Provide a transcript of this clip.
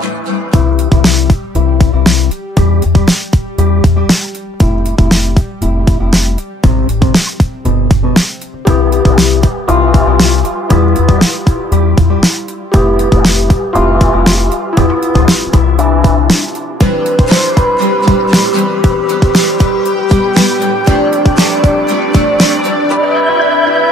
Bye.